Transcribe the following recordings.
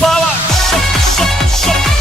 八万杀杀杀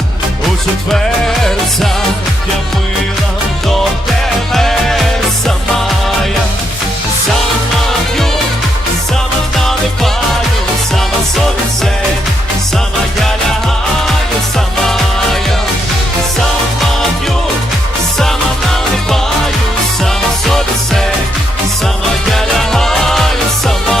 сама я лягаю, сама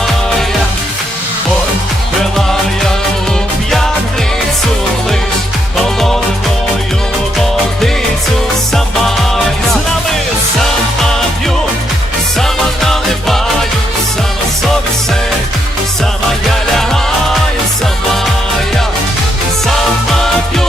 я. Ой, я п'ятницю лиш холодною водицю. Сама я. Сама п'ю, сама наливаю, сама собі все, сама я лягаю, сама я, сама п'ю,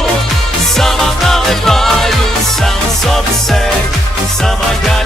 сама наливаю, сама собі все, сама я